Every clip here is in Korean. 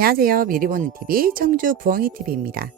안녕하세요. 미리 보는 TV 청주 부엉이 TV입니다.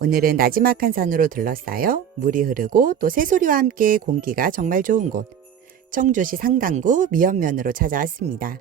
오늘은 나지막한 산으로 둘러싸여 물이 흐르고 또 새소리와 함께 공기가 정말 좋은 곳 청주시 상당구 미연면으로 찾아왔습니다.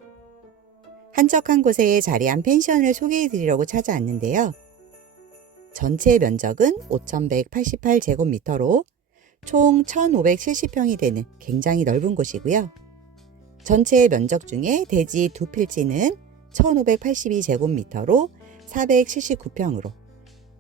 한적한 곳에 자리한 펜션을 소개해 드리려고 찾아왔는데요. 전체 면적은 5,188제곱미터로 총 1,570평이 되는 굉장히 넓은 곳이고요. 전체 면적 중에 대지 두 필지는 1582제곱미터로 479평으로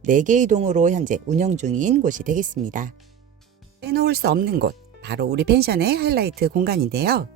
4개의 동으로 현재 운영 중인 곳이 되겠습니다. 빼놓을 수 없는 곳, 바로 우리 펜션의 하이라이트 공간인데요.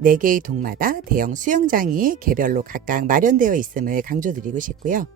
4개의 동마다 대형 수영장이 개별로 각각 마련되어 있음을 강조드리고 싶고요.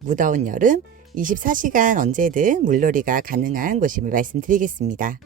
무더운 여름 24시간 언제든 물놀이가 가능한 곳임을 말씀드리겠습니다.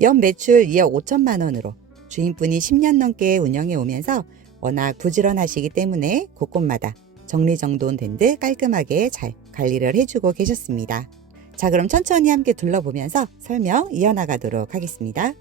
연 매출 2억 5천만 원으로 주인분이 10년 넘게 운영해 오면서 워낙 부지런하시기 때문에 곳곳마다 정리정돈된 듯 깔끔하게 잘 관리를 해주고 계셨습니다. 자, 그럼 천천히 함께 둘러보면서 설명 이어나가도록 하겠습니다.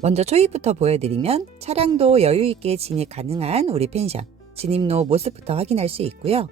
먼저 초입부터 보여드리면 차량도 여유있게 진입 가능한 우리 펜션 진입로 모습부터 확인할 수 있고요.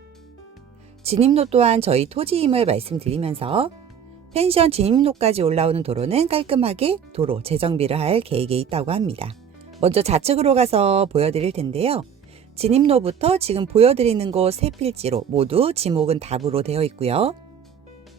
진입로 또한 저희 토지임을 말씀드리면서 펜션 진입로까지 올라오는 도로는 깔끔하게 도로 재정비를 할 계획에 있다고 합니다. 먼저 좌측으로 가서 보여드릴 텐데요. 진입로부터 지금 보여드리는 곳 세 필지로 모두 지목은 답으로 되어 있고요.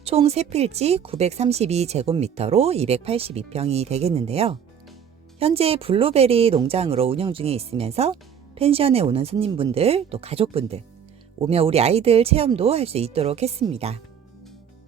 총세 필지 932제곱미터로 282평이 되겠는데요. 현재 블루베리 농장으로 운영 중에 있으면서 펜션에 오는 손님분들 또 가족분들 오며 우리 아이들 체험도 할 수 있도록 했습니다.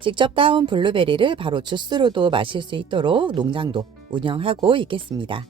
직접 따온 블루베리를 바로 주스로도 마실 수 있도록 농장도 운영하고 있겠습니다.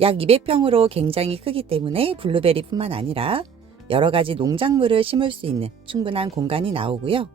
약 200평으로 굉장히 크기 때문에 블루베리뿐만 아니라 여러 가지 농작물을 심을 수 있는 충분한 공간이 나오고요.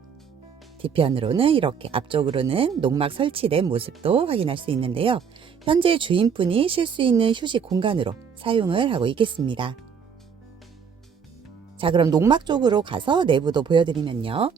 뒤편으로는 이렇게 앞쪽으로는 농막 설치된 모습도 확인할 수 있는데요. 현재 주인분이 쉴 수 있는 휴식 공간으로 사용을 하고 있겠습니다. 자, 그럼 농막 쪽으로 가서 내부도 보여드리면요.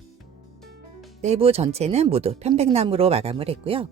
내부 전체는 모두 편백나무로 마감을 했고요.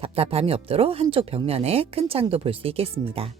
답답함이 없도록 한쪽 벽면에 큰 창도 볼 수 있겠습니다.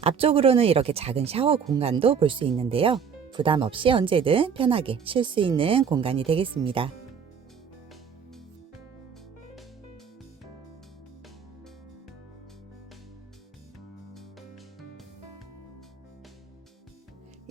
앞쪽으로는 이렇게 작은 샤워 공간도 볼 수 있는데요. 부담 없이 언제든 편하게 쉴 수 있는 공간이 되겠습니다.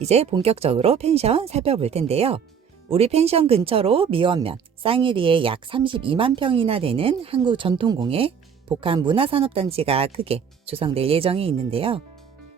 이제 본격적으로 펜션 살펴볼 텐데요. 우리 펜션 근처로 미원면, 쌍일이에 약 32만 평이나 되는 한국 전통공예 복합 문화산업단지가 크게 조성될 예정이 있는데요.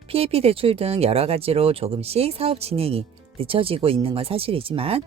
PAP 대출 등 여러 가지로 조금씩 사업 진행이 늦춰지고 있는 건 사실이지만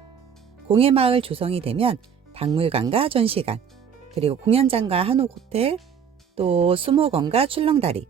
공예마을 조성이 되면 박물관과 전시관, 그리고 공연장과 한옥 호텔, 또 수목원과 출렁다리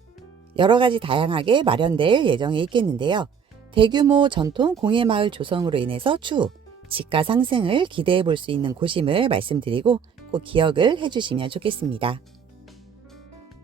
여러 가지 다양하게 마련될 예정에 있겠는데요. 대규모 전통 공예마을 조성으로 인해서 추후 집가 상승을 기대해 볼 수 있는 곳임을 말씀드리고 꼭 기억을 해주시면 좋겠습니다.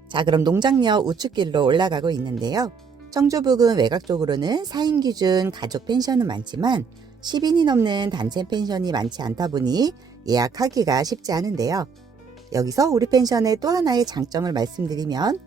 자, 그럼 농장역 우측길로 올라가고 있는데요. 청주 부근 외곽 쪽으로는 4인 기준 가족 펜션은 많지만 10인이 넘는 단체 펜션이 많지 않다 보니 예약하기가 쉽지 않은데요. 여기서 우리 펜션의 또 하나의 장점을 말씀드리면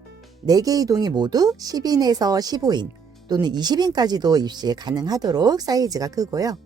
4개 이동이 모두 10인에서 15인 또는 20인까지도 입실 가능하도록 사이즈가 크고요.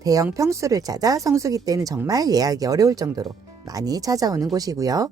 대형 평수를 찾아 성수기 때는 정말 예약이 어려울 정도로 많이 찾아오는 곳이고요.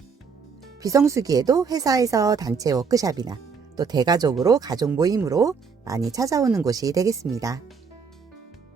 비성수기에도 회사에서 단체 워크샵이나 또 대가족으로 가족 모임으로 많이 찾아오는 곳이 되겠습니다.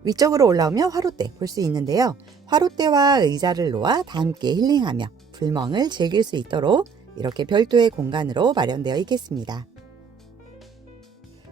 위쪽으로 올라오면 화롯대 볼 수 있는데요. 화롯대와 의자를 놓아 다 함께 힐링하며 불멍을 즐길 수 있도록 이렇게 별도의 공간으로 마련되어 있겠습니다.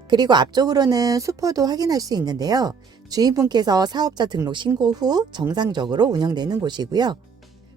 그리고 앞쪽으로는 수퍼도 확인할 수 있는데요. 주인분께서 사업자 등록 신고 후 정상적으로 운영되는 곳이고요.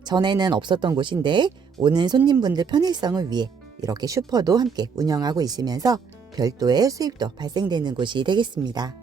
전에는 없었던 곳인데 오는 손님분들 편의성을 위해 이렇게 슈퍼도 함께 운영하고 있으면서 별도의 수입도 발생되는 곳이 되겠습니다.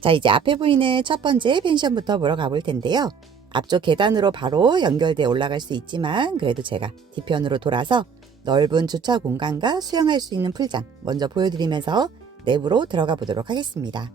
자, 이제 앞에 보이는 첫 번째 펜션부터 보러 가볼 텐데요. 앞쪽 계단으로 바로 연결돼 올라갈 수 있지만 그래도 제가 뒤편으로 돌아서 넓은 주차 공간과 수영할 수 있는 풀장 먼저 보여드리면서 내부로 들어가 보도록 하겠습니다.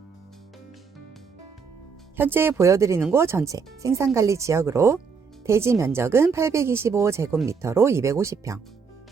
현재 보여드리는 곳 전체 생산관리 지역으로 대지 면적은 825제곱미터로 250평,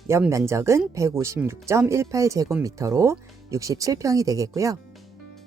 연 면적은 156.18제곱미터로 67평이 되겠고요.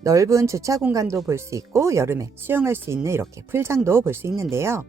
넓은 주차 공간도 볼 수 있고 여름에 수영할 수 있는 이렇게 풀장도 볼 수 있는데요.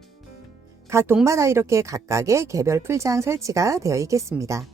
각 동마다 이렇게 각각의 개별 풀장 설치가 되어 있겠습니다.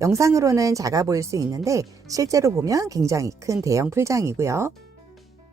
영상으로는 작아 보일 수 있는데 실제로 보면 굉장히 큰 대형 풀장이고요.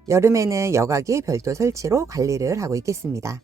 여름에는 여각이 별도 설치로 관리를 하고 있겠습니다.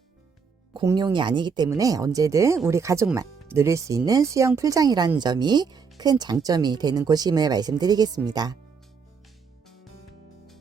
공용이 아니기 때문에 언제든 우리 가족만 누릴 수 있는 수영 풀장이라는 점이 큰 장점이 되는 곳임을 말씀드리겠습니다.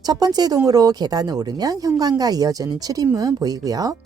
첫 번째 동으로 계단을 오르면 현관과 이어지는 출입문 보이고요.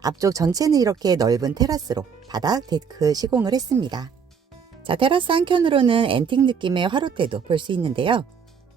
앞쪽 전체는 이렇게 넓은 테라스로 바닥 데크 시공을 했습니다. 자, 테라스 한켠으로는 앤틱 느낌의 화롯대도 볼 수 있는데요.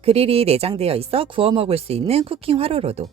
그릴이 내장되어 있어 구워 먹을 수 있는 쿠킹 화로로도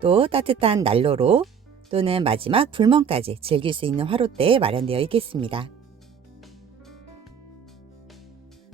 또 따뜻한 난로로 또는 마지막 불멍까지 즐길 수 있는 화롯대 마련되어 있겠습니다.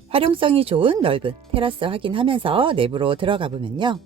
활용성이 좋은 넓은 테라스 확인하면서 내부로 들어가 보면요.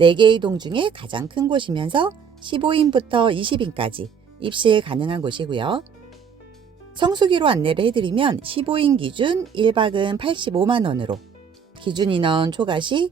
4개의 동 중에 가장 큰 곳이면서 15인부터 20인까지 입실 가능한 곳이고요. 성수기로 안내를 해드리면 15인 기준 1박은 85만원으로 기준 인원 초과 시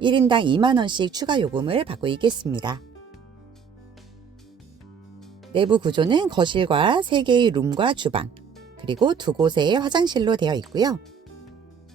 1인당 2만원씩 추가 요금을 받고 있겠습니다. 내부 구조는 거실과 3개의 룸과 주방, 그리고 두 곳의 화장실로 되어 있고요.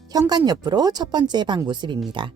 현관 옆으로 첫 번째 방 모습입니다.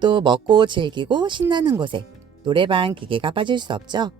또 먹고 즐기고 신나는 곳에 노래방 기계가 빠질 수 없죠.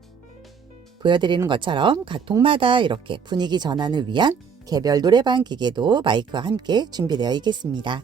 보여드리는 것처럼 각 동마다 이렇게 분위기 전환을 위한 개별 노래방 기계도 마이크와 함께 준비되어 있겠습니다.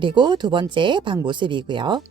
그리고 두 번째 방 모습이고요.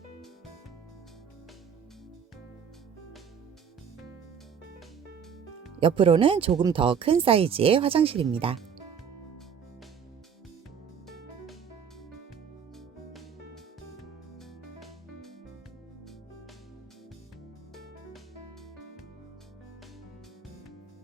옆으로는 조금 더 큰 사이즈의 화장실입니다.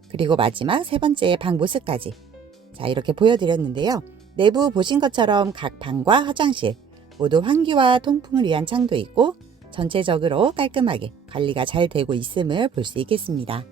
그리고 마지막 세 번째 방 모습까지. 자, 이렇게 보여드렸는데요. 내부 보신 것처럼 각 방과 화장실 모두 환기와 통풍을 위한 창도 있고 전체적으로 깔끔하게 관리가 잘 되고 있음을 볼 수 있겠습니다.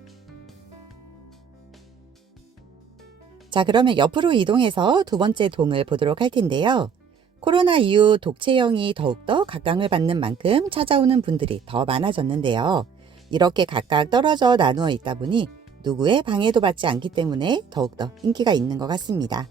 자, 그러면 옆으로 이동해서 두 번째 동을 보도록 할 텐데요. 코로나 이후 독채형이 더욱더 각광을 받는 만큼 찾아오는 분들이 더 많아졌는데요. 이렇게 각각 떨어져 나누어 있다 보니 누구의 방해도 받지 않기 때문에 더욱더 인기가 있는 것 같습니다.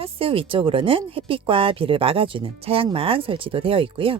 플러스 위쪽으로는 햇빛과 비를 막아주는 차양막 설치도 되어 있고요.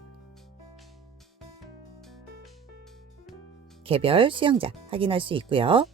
개별 수영장 확인할 수 있고요.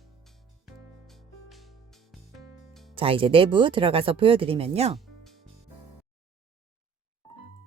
자, 이제 내부 들어가서 보여드리면요.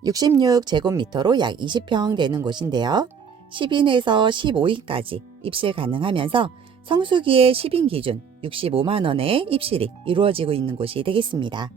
66제곱미터로 약 20평 되는 곳인데요. 10인에서 15인까지 입실 가능하면서 성수기에 10인 기준 65만원의 입실이 이루어지고 있는 곳이 되겠습니다.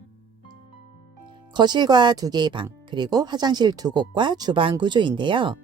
거실과 두 개의 방, 그리고 화장실 두 곳과 주방 구조인데요.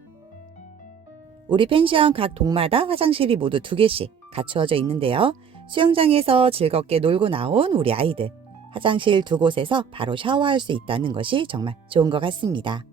우리 펜션 각 동마다 화장실이 모두 두 개씩 갖추어져 있는데요. 수영장에서 즐겁게 놀고 나온 우리 아이들, 화장실 두 곳에서 바로 샤워할 수 있다는 것이 정말 좋은 것 같습니다.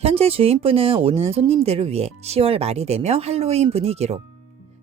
현재 주인분은 오는 손님들을 위해 10월 말이 되며 할로윈 분위기로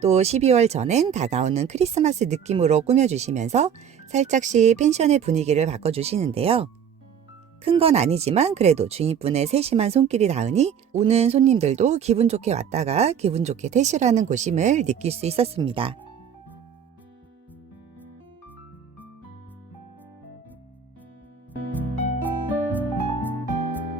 또 12월 전엔 다가오는 크리스마스 느낌으로 꾸며주시면서 살짝씩 펜션의 분위기를 바꿔주시는데요. 큰 건 아니지만 그래도 주인분의 세심한 손길이 닿으니 오는 손님들도 기분 좋게 왔다가 기분 좋게 퇴실하는 곳임을 느낄 수 있었습니다.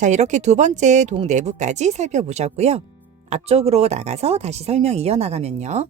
자, 이렇게 두 번째 동 내부까지 살펴보셨고요. 앞쪽으로 나가서 다시 설명 이어나가면요.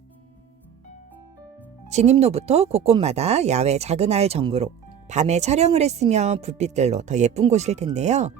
진입로부터 곳곳마다 야외 작은 알 전구로 밤에 촬영을 했으면 불빛들로 더 예쁜 곳일 텐데요.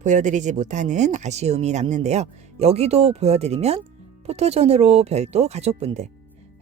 보여드리지 못하는 아쉬움이 남는데요. 여기도 보여드리면 포토존으로 별도 가족분들,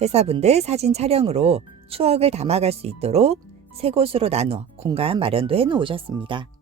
회사분들 사진 촬영으로 추억을 담아갈 수 있도록 세 곳으로 나누어 공간 마련도 해 놓으셨습니다.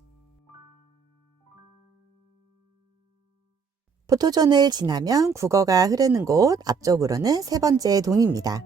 포토존을 지나면 국어가 흐르는 곳 앞쪽으로는 세 번째 동입니다.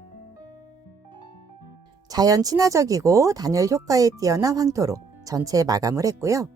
자연 친화적이고 단열 효과에 뛰어난 황토로 전체 마감을 했고요.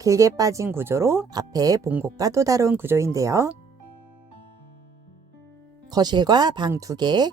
길게 빠진 구조로 앞에 본곳과 또 다른 구조인데요. 거실과 방두 개,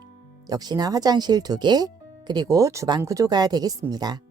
역시나 화장실 두 개, 그리고 주방 구조가 되겠습니다.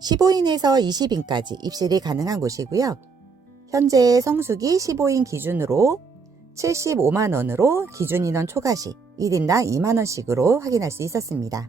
15인에서 20인까지 입실이 가능한 곳이고요. 현재 성수기 15인 기준으로 75만원으로 기준 인원 초과 시 1인당 2만원씩으로 확인할 수 있었습니다.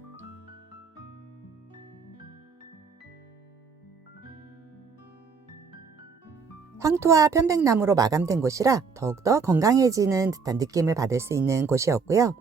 황토와 편백나무로 마감된 곳이라 더욱더 건강해지는 듯한 느낌을 받을 수 있는 곳이었고요.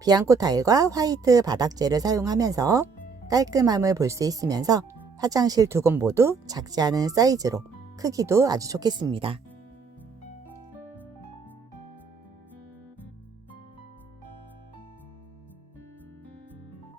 비앙코 타일과 화이트 바닥재를 사용하면서 깔끔함을 볼 수 있으면서 화장실 두 곳 모두 작지 않은 사이즈로 크기도 아주 좋겠습니다.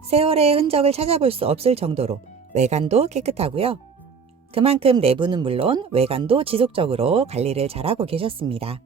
세월의 흔적을 찾아볼 수 없을 정도로 외관도 깨끗하고요. 그만큼 내부는 물론 외관도 지속적으로 관리를 잘하고 계셨습니다.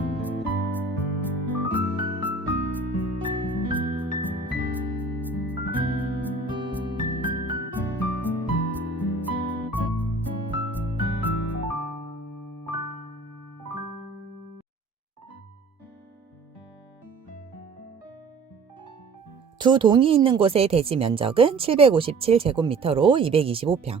두 동이 있는 곳의 대지 면적은 757제곱미터로 225평,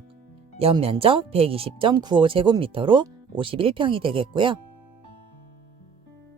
연면적 120.95제곱미터로 51평이 되겠고요.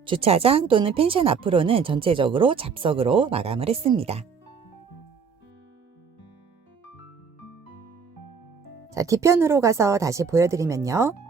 주차장 또는 펜션 앞으로는 전체적으로 잡석으로 마감을 했습니다. 자, 뒤편으로 가서 다시 보여드리면요.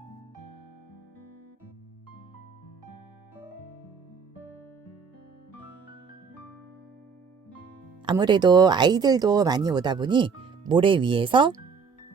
아무래도 아이들도 많이 오다 보니 모래 위에서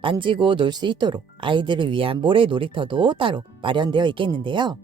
만지고 놀 수 있도록 아이들을 위한 모래 놀이터도 따로 마련되어 있겠는데요.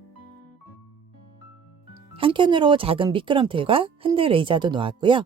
한켠으로 작은 미끄럼틀과 흔들 의자도 놓았고요.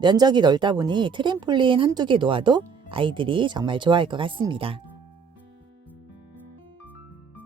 면적이 넓다 보니 트램폴린 한두 개 놓아도 아이들이 정말 좋아할 것 같습니다.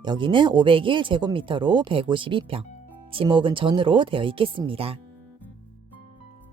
여기는 501제곱미터로 152평, 지목은 전으로 되어 있겠습니다.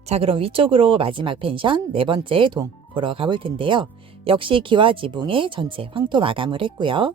자, 그럼 위쪽으로 마지막 펜션 네 번째 동 보러 가볼 텐데요. 역시 기와 지붕에 전체 황토 마감을 했고요.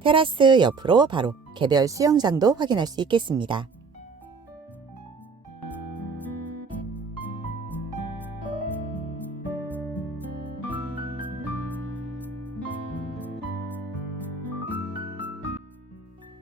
테라스 옆으로 바로 개별 수영장도 확인할 수 있겠습니다.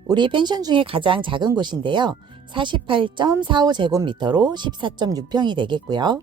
우리 펜션 중에 가장 작은 곳인데요. 48.45제곱미터로 14.6평이 되겠고요.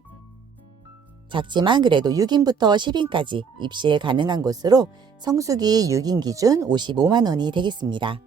작지만 그래도 6인부터 10인까지 입실 가능한 곳으로 성수기 6인 기준 55만원이 되겠습니다.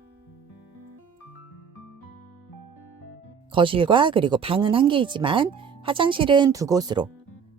거실과 그리고 방은 한 개이지만 화장실은 두 곳으로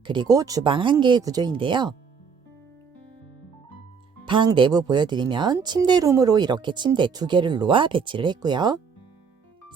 그리고 주방 한 개의 구조인데요. 방 내부 보여드리면 침대룸으로 이렇게 침대 두 개를 놓아 배치를 했고요.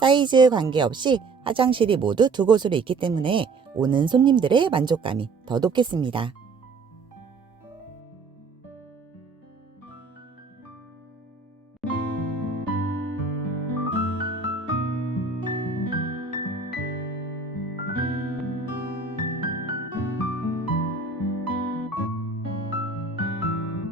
사이즈 관계없이 화장실이 모두 두 곳으로 있기 때문에 오는 손님들의 만족감이 더 높겠습니다.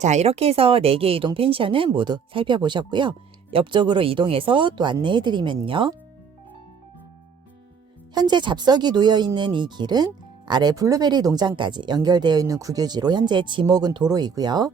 자, 이렇게 해서 4개 이동 펜션은 모두 살펴보셨고요. 옆쪽으로 이동해서 또 안내해드리면요. 현재 잡석이 놓여 있는 이 길은 아래 블루베리 농장까지 연결되어 있는 국유지로 현재 지목은 도로이고요.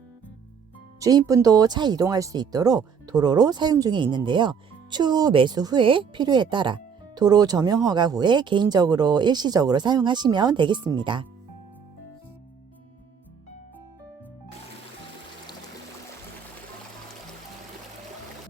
주인분도 차 이동할 수 있도록 도로로 사용 중에 있는데요. 추후 매수 후에 필요에 따라 도로 점용 허가 후에 개인적으로 일시적으로 사용하시면 되겠습니다.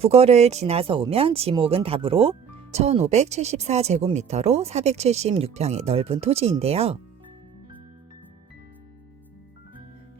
국어를 지나서 오면 지목은 답으로 1574제곱미터로 476평의 넓은 토지인데요.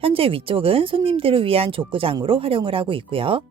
현재 위쪽은 손님들을 위한 족구장으로 활용을 하고 있고요.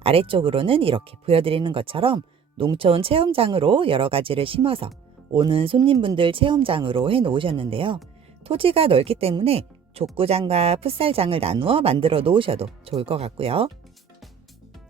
아래쪽으로는 이렇게 보여드리는 것처럼 농촌 체험장으로 여러 가지를 심어서 오는 손님분들 체험장으로 해 놓으셨는데요. 토지가 넓기 때문에 족구장과 풋살장을 나누어 만들어 놓으셔도 좋을 것 같고요.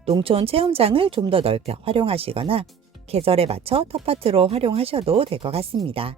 농촌 체험장을 좀 더 넓혀 활용하시거나 계절에 맞춰 텃밭으로 활용하셔도 될 것 같습니다.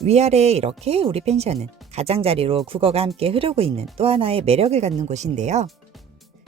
위아래에 이렇게 우리 펜션은 가장자리로 국어가 함께 흐르고 있는 또 하나의 매력을 갖는 곳인데요.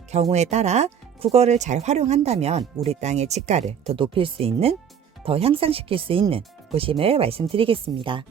경우에 따라 국어를 잘 활용한다면 우리 땅의 지가를 더 높일 수 있는, 더 향상시킬 수 있는 곳임을 말씀드리겠습니다.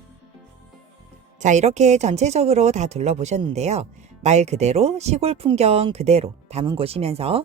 자, 이렇게 전체적으로 다 둘러보셨는데요. 말 그대로 시골 풍경 그대로 담은 곳이면서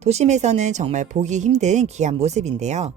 도심에서는 정말 보기 힘든 귀한 모습인데요.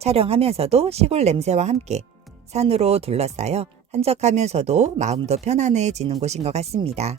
촬영하면서도 시골 냄새와 함께 산으로 둘러싸여 한적하면서도 마음도 편안해지는 곳인 것 같습니다.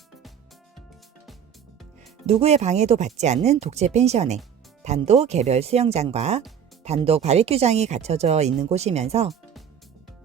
누구의 방해도 받지 않는 독채 펜션에 단독 개별 수영장과 단독 바베큐장이 갖춰져 있는 곳이면서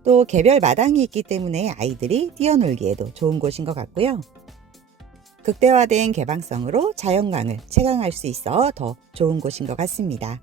또 개별 마당이 있기 때문에 아이들이 뛰어놀기에도 좋은 곳인 것 같고요. 극대화된 개방성으로 자연광을 체감할 수 있어 더 좋은 곳인 것 같습니다.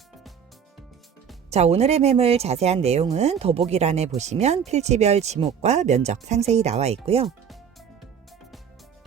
자, 오늘의 매물 자세한 내용은 더보기란에 보시면 필지별 지목과 면적 상세히 나와 있고요.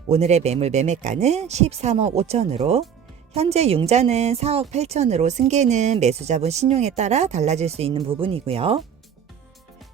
오늘의 매물 매매가는 13억 5천으로 현재 융자는 4억 8천으로 승계는 매수자분 신용에 따라 달라질 수 있는 부분이고요.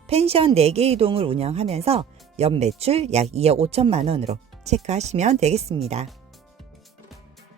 펜션 4개 이동을 운영하면서 연 매출 약 2억 5천만 원으로 체크하시면 되겠습니다.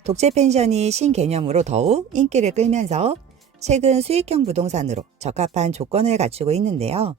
독채 펜션이 신개념으로 더욱 인기를 끌면서 최근 수익형 부동산으로 적합한 조건을 갖추고 있는데요.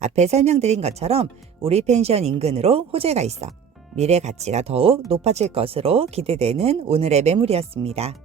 앞에 설명드린 것처럼 우리 펜션 인근으로 호재가 있어 미래 가치가 더욱 높아질 것으로 기대되는 오늘의 매물이었습니다.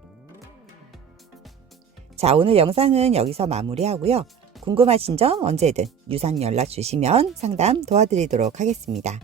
자, 오늘 영상은 여기서 마무리하고요. 궁금하신 점 언제든 유상 연락 주시면 상담 도와드리도록 하겠습니다.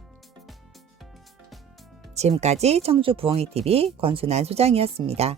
지금까지 청주 부엉이TV 권순환 소장이었습니다.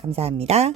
감사합니다.